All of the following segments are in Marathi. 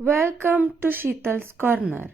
Welcome to Sheetal's corner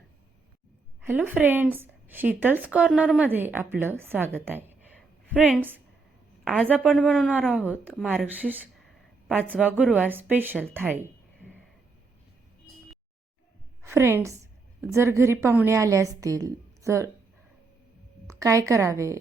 hello friends Sheetal's कॉर्नरमध्ये आपलं स्वागत आहे. फ्रेंड्स आज आपण बनवणार आहोत मार्गशीर्ष पाचवा गुरुवार स्पेशल थाळी. फ्रेंड्स जर घरी पाहुणे आले असतील तर काय करावे?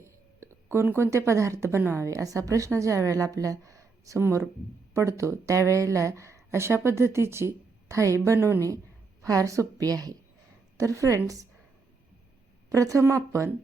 कोणकोणते पदार्थ बनवावे? असा प्रश्न ज्यावेळेला आपल्यासमोर पडतो त्यावेळेला अशा पद्धतीची थाळी बनवणे फार सोपी आहे. तर फ्रेंड्स प्रथम आपण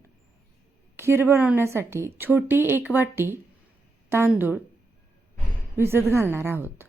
खीर बनवण्यासाठी छोटी एक वाटी तांदूळ भिजत घालणार आहोत.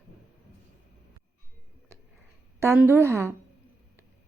तांदूळ हा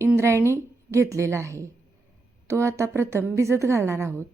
इंद्रायणी घेतलेला आहे. तो आता प्रथम भिजत घालणार आहोत.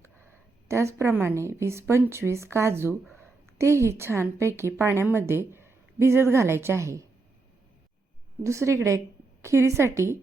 त्याचप्रमाणे वीस पंचवीस काजू तेही छानपैकी पाण्यामध्ये भिजत घालायचे आहे. दुसरीकडे खिरीसाठी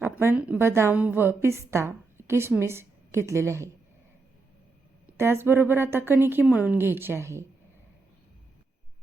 आपण बदाम व पिस्ता किशमिश घेतलेले आहे. त्याचबरोबर आता कणिकी मळून घ्यायची आहे.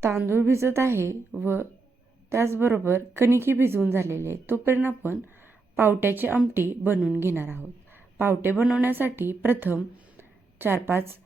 तांदूळ भिजत आहे व त्याचबरोबर कणिकी भिजवून झालेले आहे. तोपर्यंत आपण पावट्याची आमटी बनवून घेणार आहोत. पावटे बनवण्यासाठी प्रथम चार पाच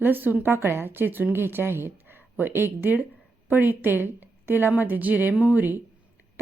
लसूण पाकळ्या चेचून घ्यायच्या आहेत व एक दीड पळी तेल तेलामध्ये जिरे मोहरी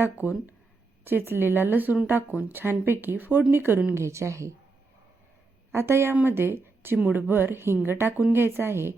टाकून चेचलेला लसूण टाकून छानपैकी फोडणी करून घ्यायची आहे. आता यामध्ये चिमूडभर हिंग टाकून घ्यायचं आहे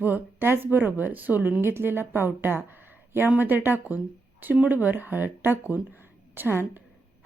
व त्याचबरोबर सोलून घेतलेला पावटा यामध्ये टाकून चिमूडभर हळद टाकून छान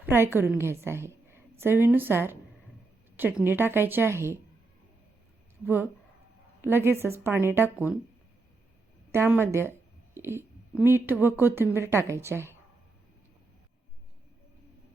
फ्राय करून घ्यायचं आहे. चवीनुसार चटणी टाकायची आहे व लगेचच पाणी टाकून त्यामध्ये मीठ व कोथिंबीर टाकायची आहे.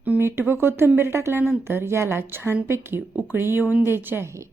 मीठ व कोथिंबीर टाकल्यानंतर याला छानपैकी उकळी येऊन द्यायची आहे.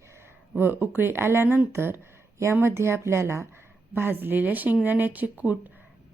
व उकळी आल्यानंतर यामध्ये आपल्याला भाजलेल्या शेंगदाण्याची कूट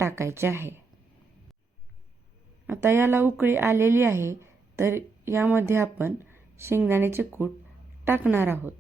टाकायचे आहे. आता याला उकळी आलेली आहे तर यामध्ये आपण शेंगदाण्याचे कूट टाकणार आहोत.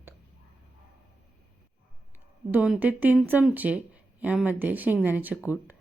दोन ते तीन चमचे यामध्ये शेंगदाण्याचे कूट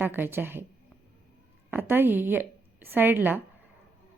टाकायचे आहे. आता ही या साईडला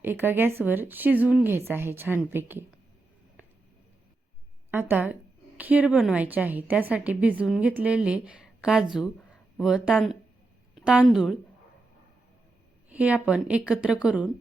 एका गॅसवर शिजवून घ्यायचं आहे छानपैकी. आता खीर बनवायची आहे. त्यासाठी भिजवून घेतलेले काजू व तां तांदूळ हे आपण एकत्र करून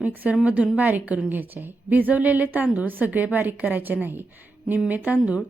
मिक्सरमधून बारीक करून घ्यायचे आहे. भिजवलेले तांदूळ सगळे बारीक करायचे नाही. निम्मे तांदूळ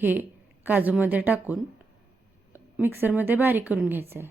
हे काजूमध्ये टाकून मिक्सरमध्ये बारीक करून घ्यायचं आहे.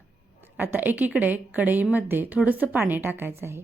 आता एकीकडे कढईमध्ये थोडंसं पाणी टाकायचं आहे.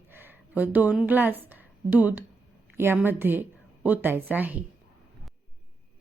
व दोन ग्लास दूध यामध्ये ओतायचं आहे.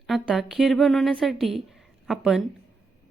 आता खीर बनवण्यासाठी आपण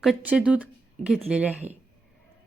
कच्चे दूध घेतलेले आहे.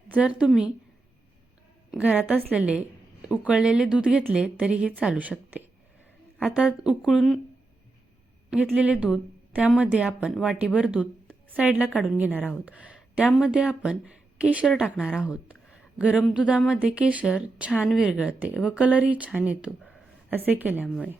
जर तुम्ही घरात असलेले उकळलेले दूध घेतले तरीही चालू शकते. आता उकळून घेतलेले दूध त्यामध्ये आपण वाटीभर दूध साईडला काढून घेणार आहोत. त्यामध्ये आपण केशर टाकणार आहोत. गरम दुधामध्ये केशर छान विरघळते व कलरही छान येतो असे केल्यामुळे.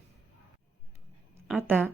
आता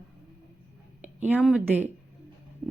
यामध्ये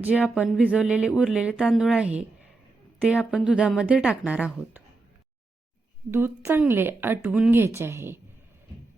जे आपण भिजवलेले उरलेले तांदूळ आहे ते आपण दुधामध्ये टाकणार आहोत. दूध चांगले आटवून घ्यायचे आहे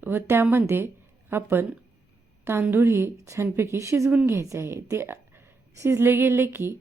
व त्यामध्ये आपण तांदूळही छानपैकी शिजवून घ्यायचे आहे. ते शिजले गेले की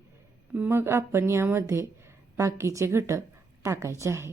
मग आपण यामध्ये बाकीचे घटक टाकायचे आहे.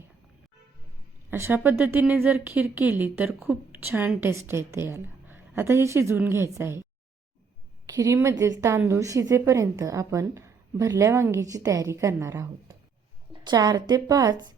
अशा पद्धतीने जर खीर केली तर खूप छान टेस्ट येते याला. आता हे शिजवून घ्यायचं आहे. खिरीमधील तांदूळ शिजेपर्यंत आपण भरल्या वांगीची तयारी करणार आहोत. चार ते पाच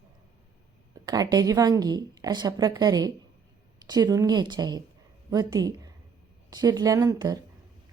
काटेरी वांगी अशा प्रकारे चिरून घ्यायची आहेत व ती चिरल्यानंतर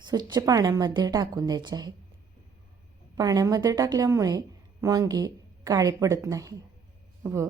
स्वच्छ पाण्यामध्ये टाकून द्यायची आहेत. पाण्यामध्ये टाकल्यामुळे वांगे काळे पडत नाही. व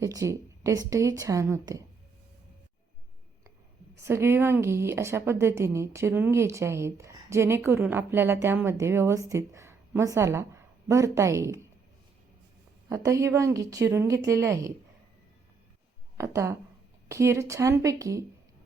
त्याची टेस्टही छान होते. सगळी वांगी ही अशा पद्धतीने चिरून घ्यायची आहेत जेणेकरून आपल्याला त्यामध्ये व्यवस्थित मसाला भरता येईल. आता ही वांगी चिरून घेतलेली आहे. आता खीर छानपैकी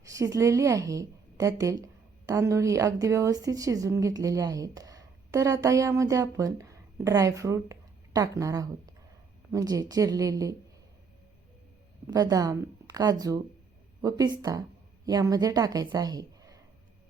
शिजलेली आहे. त्यातील तांदूळ ही अगदी व्यवस्थित शिजून घेतलेले आहेत. तर आता यामध्ये आपण ड्रायफ्रूट टाकणार आहोत. म्हणजे चिरलेले बदाम काजू व पिस्ता यामध्ये टाकायचा आहे.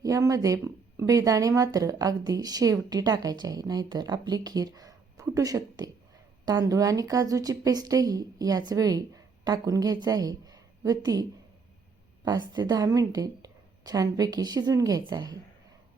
यामध्ये बेदाणे मात्र अगदी शेवटी टाकायचे आहे नाहीतर आपली खीर फुटू शकते. तांदूळ आणि काजूची पेस्टही याच वेळी टाकून घ्यायची आहे व ती पाच ते दहा मिनटे छानपैकी शिजून घ्यायचं आहे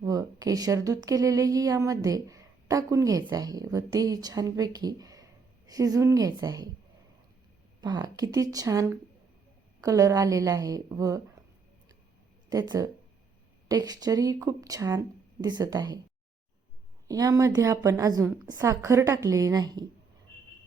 व केशर दूध केलेलेही यामध्ये टाकून घ्यायचं आहे व तेही छानपैकी शिजवून घ्यायचं आहे. पहा किती छान कलर आलेला आहे व त्याचं टेक्स्चरही खूप छान दिसत आहे. यामध्ये आपण अजून साखर टाकलेली नाही.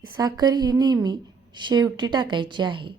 साखर ही नेहमी शेवटी टाकायची आहे.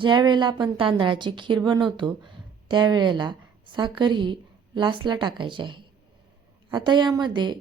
ज्या वेळेला आपण तांदळाची खीर बनवतो त्यावेळेला साखर ही लास्टला टाकायची आहे. आता यामध्ये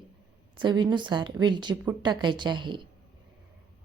चवीनुसार वेलची पूड टाकायची आहे.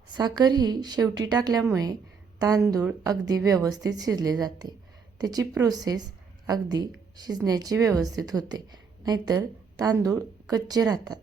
साखर ही शेवटी टाकल्यामुळे तांदूळ अगदी व्यवस्थित शिजले जाते. त्याची प्रोसेस अगदी शिजण्याची व्यवस्थित होते. नाहीतर तांदूळ कच्चे राहतात.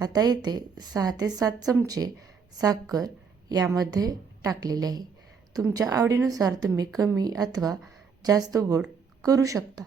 आता येथे सहा ते सात चमचे साखर यामध्ये टाकलेले आहे. तुमच्या आवडीनुसार तुम्ही कमी अथवा जास्त गोड करू शकता.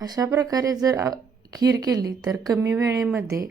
अशा प्रकारे जर खीर केली तर कमी वेळेमध्ये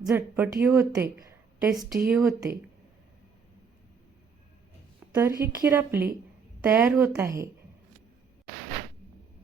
झटपटही होते टेस्टीही होते. तर ही खीर आपली तयार होत आहे.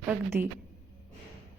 अगदी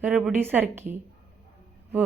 रबडीसारखी व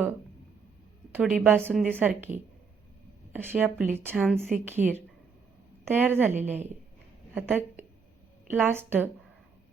थोडी बासुंदीसारखी अशी आपली छानशी खीर तयार झालेली आहे. आता लास्ट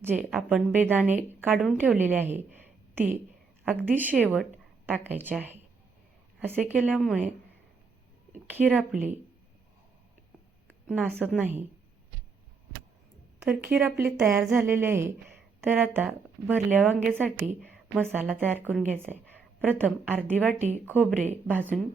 जे आपण बेदाणे काढून ठेवलेले आहे ती अगदी शेवट टाकायची आहे. असे केल्यामुळे खीर आपली नासत नाही. तर खीर आपली तयार झालेली आहे. तर आता भरल्या वांग्यासाठी मसाला तयार करून घ्यायचा आहे. प्रथम अर्धी वाटी खोबरे भाजून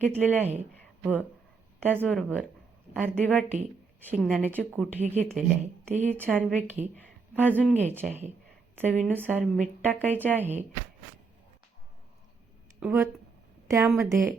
घेतलेले आहे व त्याचबरोबर अर्धी वाटी शेंगदाण्याची कूटही घेतलेली आहे. तेही छानपैकी भाजून घ्यायचे आहे. चवीनुसार मीठ टाकायचे आहे व त्यामध्ये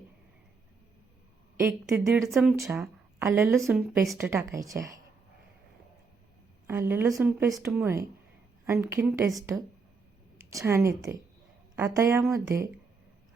एक ते दीड चमचा आलं लसूण पेस्ट टाकायची आहे. आलं लसूण पेस्टमुळे आणखीन टेस्ट छान येते. आता यामध्ये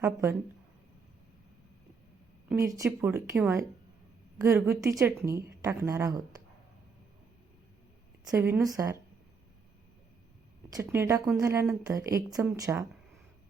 आपण मिरची पूड किंवा घरगुती चटणी टाकणार आहोत. चवीनुसार चटणी टाकून झाल्यानंतर एक चमचा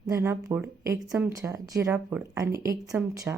धनापूड एक चमचा जिरापूड आणि एक चमचा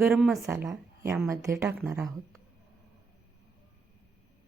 गरम मसाला यामध्ये टाकणार आहोत.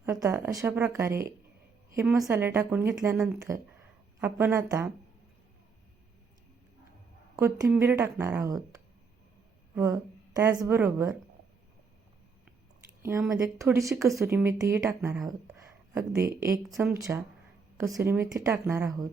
आता अशा प्रकारे हे मसाले टाकून घेतल्यानंतर आपण आता कोथिंबीर टाकणार आहोत. व त्याचबरोबर यामध्ये थोडीशी कसुरी मेथीही टाकणार आहोत. अगदी एक चमचा कसुरी मेथी टाकणार आहोत.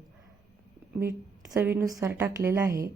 मीठ चवीनुसार टाकलेलं आहे.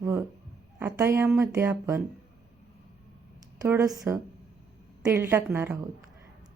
व आता यामध्ये आपण थोडंसं तेल टाकणार आहोत.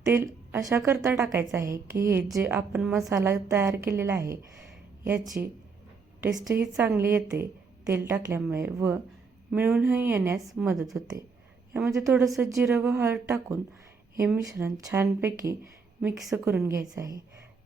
तेल अशा करता टाकायचं आहे की हे जे आपण मसाला तयार केलेला आहे याची टेस्टही चांगली येते तेल टाकल्यामुळे व मिळूनही येण्यास मदत होते. यामध्ये थोडंसं जिरं व हळद टाकून हे मिश्रण छानपैकी मिक्स करून घ्यायचं आहे.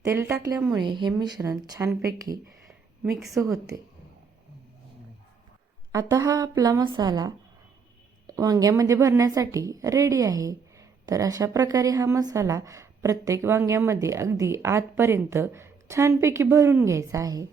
तेल टाकल्यामुळे हे मिश्रण छानपैकी मिक्स होते. आता हा आपला मसाला वांग्यामध्ये भरण्यासाठी रेडी आहे. तर अशा प्रकारे हा मसाला प्रत्येक वांग्यामध्ये अगदी आतपर्यंत छानपैकी भरून घ्यायचं आहे.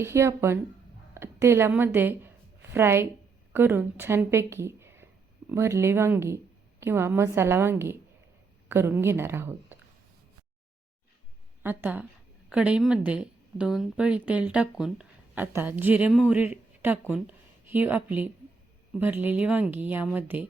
ही आपण तेलामध्ये फ्राय करून छानपैकी भरली वांगी किंवा मसाला वांगी करून घेणार आहोत. आता कढईमध्ये दोन पळी तेल टाकून आता जिरे मोहरी टाकून ही आपली भरलेली वांगी यामध्ये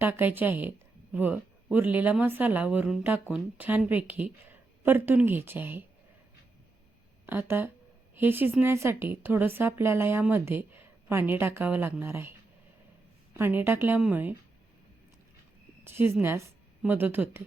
टाकायची आहेत. व उरलेला मसाला वरून टाकून छानपैकी परतून घ्यायचे आहे. आता हे शिजण्यासाठी थोडंसं आपल्याला यामध्ये पाणी टाकावं लागणार आहे. पाणी टाकल्यामुळे शिजण्यास मदत होते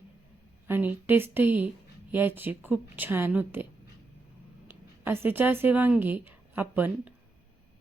आणि टेस्टही याची खूप छान होते. असेच्या असे वांगी आपण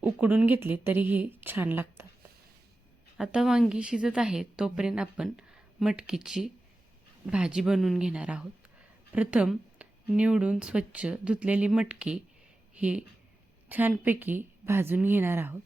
उकडून घेतली तरीही छान लागतात. आता वांगी शिजत आहेत तोपर्यंत आपण मटकीची भाजी बनवून घेणार आहोत. प्रथम निवडून स्वच्छ धुतलेली मटकी ही छानपैकी भाजून घेणार आहोत.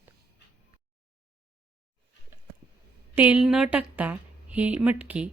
तेल न टाकता ही मटकी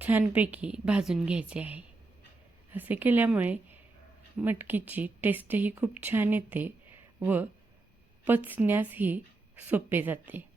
छानपैकी भाजून घ्यायची आहे. असे केल्यामुळे मटकीची टेस्टही खूप छान येते व पचण्यासही सोपे जाते.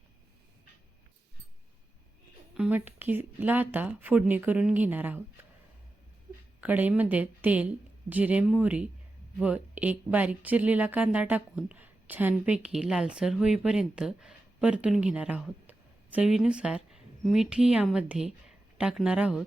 मटकीला आता फोडणी करून घेणार आहोत. कढईमध्ये तेल जिरे मोहरी व एक बारीक चिरलेला कांदा टाकून छानपैकी लालसर होईपर्यंत परतून घेणार आहोत. चवीनुसार मीठही यामध्ये टाकणार आहोत.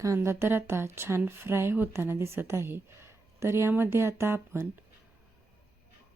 कांदा तर आता छान फ्राय होताना दिसत आहे. तर यामध्ये आता आपण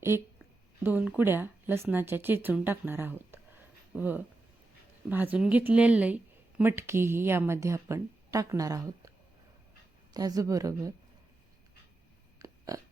एक दोन कुड्या लसणाच्या चेचून टाकणार आहोत. व भाजून घेतलेली मटकीही यामध्ये आपण टाकणार आहोत. त्याचबरोबर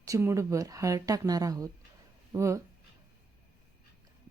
चिमुडभर हळद टाकणार आहोत व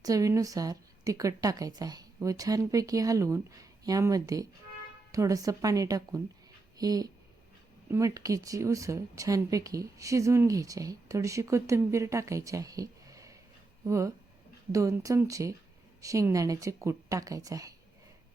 चवीनुसार तिखट टाकायचं आहे व छानपैकी हलवून यामध्ये थोडंसं पाणी टाकून हे मटकीची उसळ छानपैकी शिजवून घ्यायची आहे. थोडीशी कोथिंबीर टाकायची आहे व दोन चमचे शेंगदाण्याचे कूट टाकायचे आहे.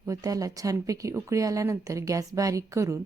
व त्याला छानपैकी उकळी आल्यानंतर गॅस बारीक करून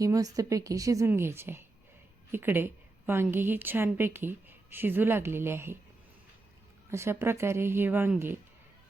ही मस्तपैकी शिजून घ्यायची आहे. इकडे वांगी ही छानपैकी शिजू लागलेली आहे. अशा प्रकारे हे वांगे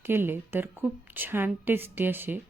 केले तर खूप छान टेस्टी असे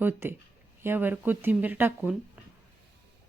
होते. यावर कोथिंबीर टाकून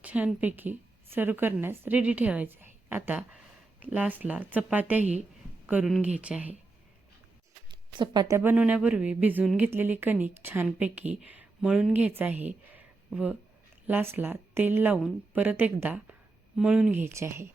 छानपैकी सर्व करण्यास रेडी ठेवायचे आहे. आता लास्टला चपात्याही करून घ्यायच्या आहे. चपात्या बनवण्यापूर्वी भिजवून घेतलेली कणिक छानपैकी मळून घ्यायचं आहे व लास्टला तेल लावून परत एकदा मळून घ्यायचे आहे.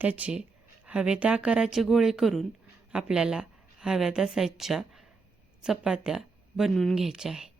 त्याचे हवे त्या आकाराचे गोळे करून आपल्याला हव्या त्या साईजच्या चपात्या बनवून घ्यायच्या आहेत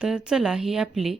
तर चला ही आपली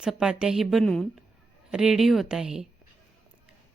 चपात्याही बनवून रेडी होत आहे.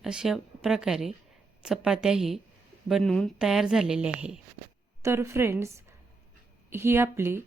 अशा प्रकारे चपात्याही बनवून तयार झालेले आहे. तर फ्रेंड्स ही आपली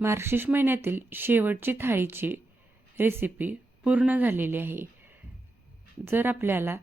मार्गशीर्ष महिन्यातील शेवटची थाळीची रेसिपी पूर्ण झालेली आहे. जर आपल्याला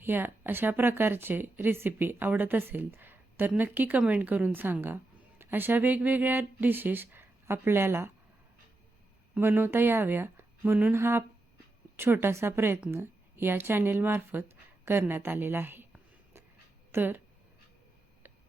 ह्या अशा प्रकारचे रेसिपी आवडत असेल तर नक्की कमेंट करून सांगा. अशा वेगवेगळ्या डिशेस आपल्याला बनवता याव्या म्हणून हा छोटासा प्रयत्न या चॅनेलमार्फत करण्यात आलेला आहे. तर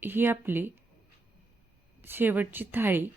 ही आपली शेवटची थाळी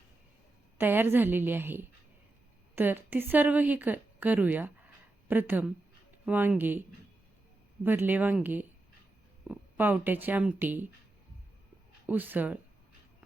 तयार झालेली आहे. तर ती सर्व ही क करूया. प्रथम वांगे भरले वांगे पावट्याची आमटी उसळ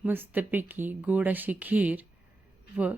मस्तपैकी गोड अशी खीर व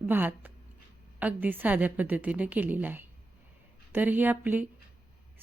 भात अगदी साध्या पद्धतीनं केलेला आहे. तर ही आपली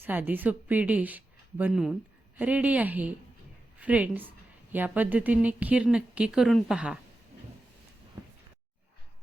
साधी सोपी डिश बनवून रेडी आहे. फ्रेंड्स या पद्धतीने खीर नक्की करून पहा.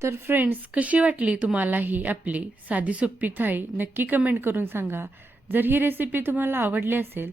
तर फ्रेंड्स कशी वाटली तुम्हाला ही आपली साधी सोपी थाळी? नक्की कमेंट करून सांगा. जर ही रेसिपी तुम्हाला आवडली असेल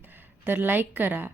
तर लाईक करा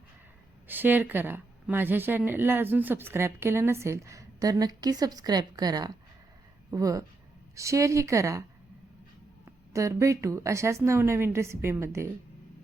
शेअर करा. माझ्या चॅनलला अजून सबस्क्राईब केलं नसेल तर नक्की सबस्क्राईब करा व शेअरही करा. तर भेटू अशाच नवनवीन रेसिपीमध्ये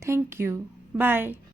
थँक्यू बाय